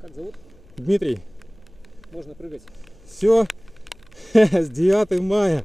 Как зовут? Дмитрий, Можно прыгать. все, с 9 мая.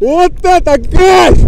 Вот это кайф!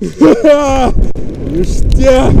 Ништяк!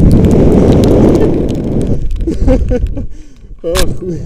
Охуй.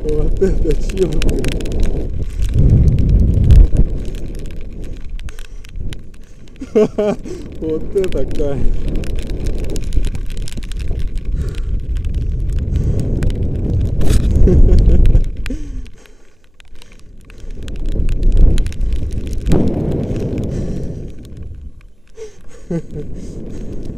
Вот это чё, Вот это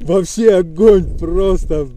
Вообще огонь просто.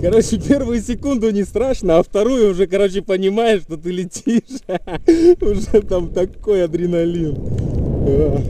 Короче, первую секунду не страшно, а вторую уже, короче, понимаешь, что ты летишь. Уже там такой адреналин. А,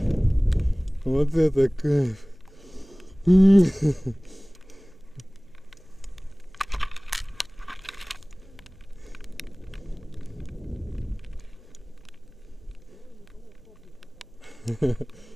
Вот это кайф.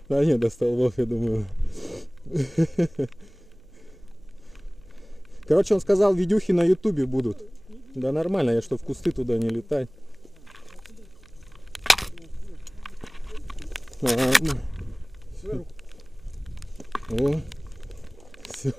Да нет, до столбов, я думаю. Короче, он сказал, видюхи на ютубе будут. Да нормально, я что, в кусты туда не летай. Ладно. О, все.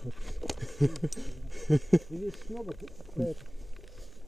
Здесь много,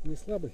не слабый.